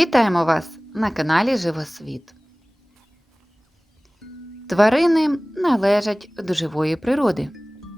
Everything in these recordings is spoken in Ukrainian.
Вітаємо вас на каналі Живосвіт. Тварини належать до живої природи.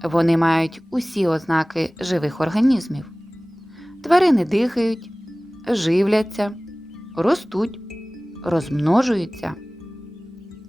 Вони мають усі ознаки живих організмів. Тварини дихають, живляться, ростуть, розмножуються,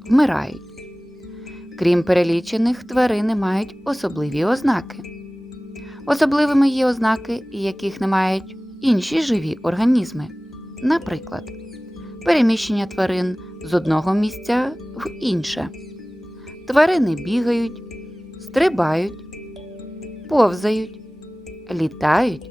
вмирають. Крім перелічених, тварини мають особливі ознаки. Особливими є ознаки, яких не мають інші живі організми. Наприклад, переміщення тварин з одного місця в інше. Тварини бігають, стрибають, повзають, літають,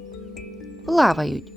плавають.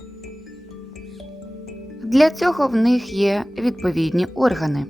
Для цього в них є відповідні органи: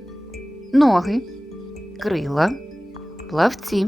ноги, крила, плавці.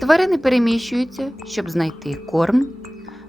Тварини переміщуються, щоб знайти корм,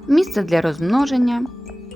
місце для розмноження,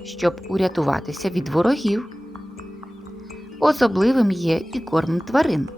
щоб урятуватися від ворогів. Особливим є і корм тварин.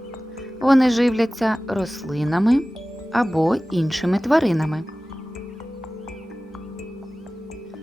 Вони живляться рослинами або іншими тваринами.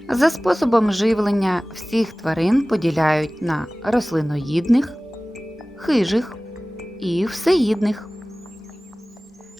За способом живлення всіх тварин поділяють на рослиноїдних, хижих і всеїдних.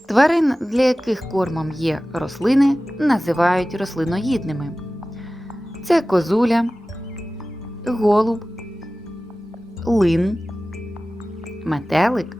Тварин, для яких кормом є рослини, називають рослиноїдними. Це козуля, голуб, лин, метелик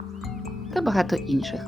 та багато інших.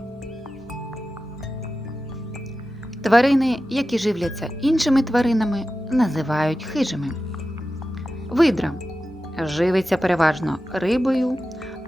Тварини, які живляться іншими тваринами, називають хижими. Видра живиться переважно рибою,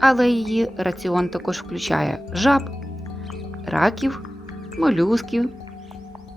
але її раціон також включає жаб, раків, молюсків,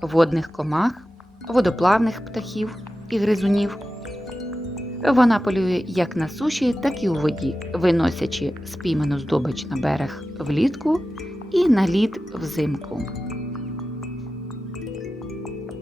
водних комах, водоплавних птахів і гризунів. Вона полює як на суші, так і у воді, виносячи спійману здобич на берег влітку і на лід взимку.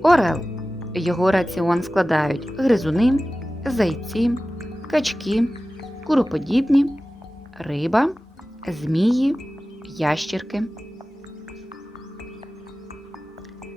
Орел. Його раціон складають гризуни, зайці, качки, куроподібні, риба, змії, ящірки.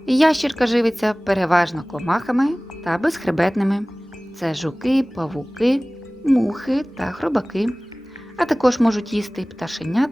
Ящірка живиться переважно комахами та безхребетними. Це жуки, павуки, мухи та хробаки, а також можуть їсти пташенят,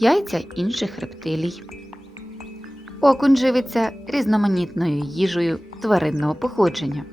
яйця інших рептилій. Окунь живиться різноманітною їжею тваринного походження: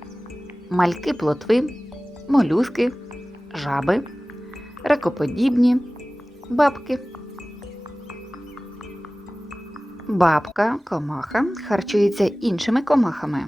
мальки плотви, молюски, жаби, ракоподібні, бабки. Бабка, комаха харчується іншими комахами,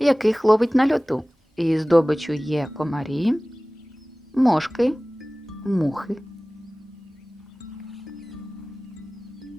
яких ловить на льоту. І здобичу є комарі, мошки, мухи.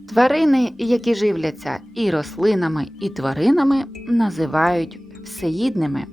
Тварини, які живляться і рослинами, і тваринами, називають всеїдними.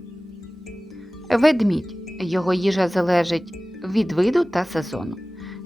Ведмідь. Його їжа залежить від виду та сезону.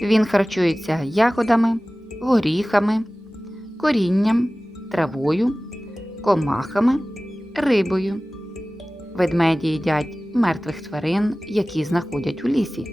Він харчується ягодами, горіхами, корінням, травою, комахами, рибою. Ведмеді їдять мертвих тварин, які знаходять у лісі.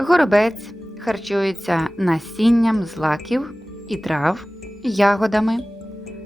Горобець харчується насінням злаків і трав, ягодами,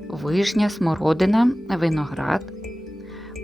вишня, смородина, виноград,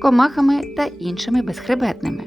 комахами та іншими безхребетними.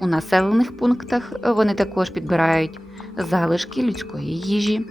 У населених пунктах вони також підбирають залишки людської їжі.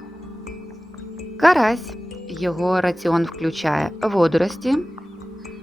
Карась його раціон включає водорості,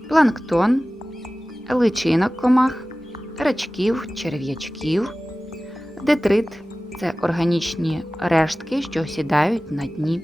планктон, личинок комах, рачків, черв'ячків, детрит це органічні рештки, що сідають на дні.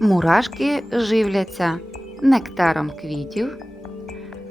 Мурашки живляться нектаром квітів,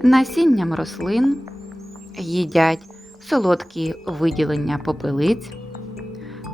насінням рослин, їдять солодкі виділення попелиць,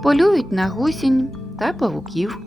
полюють на гусінь та павуків.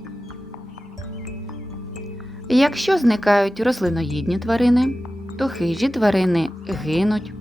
Якщо зникають рослиноїдні тварини, то хижі тварини гинуть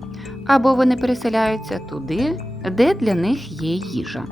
або вони переселяються туди, де для них є їжа.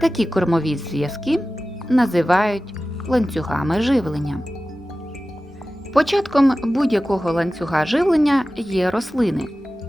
Такі кормові зв'язки називають ланцюгами живлення. Початком будь-якого ланцюга живлення є рослини.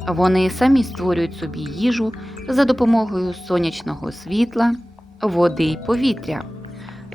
Вони самі створюють собі їжу за допомогою сонячного світла, води й повітря.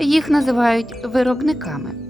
Їх називають виробниками.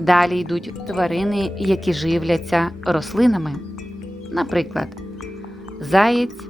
Далі йдуть тварини, які живляться рослинами. Наприклад, заєць,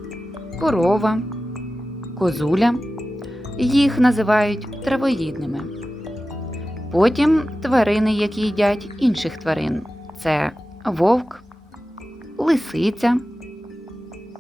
корова, козуля. Їх називають травоїдними. Потім тварини, які їдять інших тварин. Це вовк, лисиця,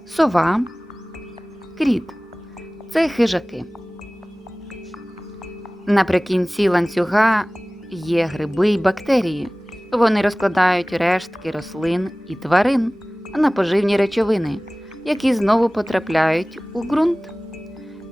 сова, кріт. Це хижаки. Наприкінці ланцюга є гриби й бактерії. Вони розкладають рештки рослин і тварин на поживні речовини, які знову потрапляють у ґрунт.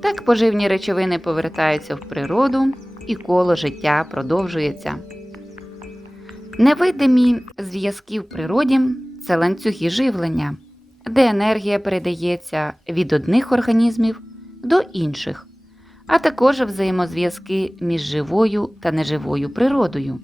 Так поживні речовини повертаються в природу і коло життя продовжується. Невидимі зв'язки в природі це ланцюги живлення, де енергія передається від одних організмів до інших, а також взаємозв'язки між живою та неживою природою.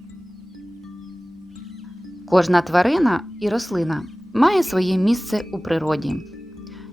Кожна тварина і рослина має своє місце у природі,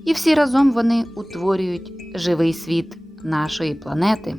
і всі разом вони утворюють живий світ нашої планети.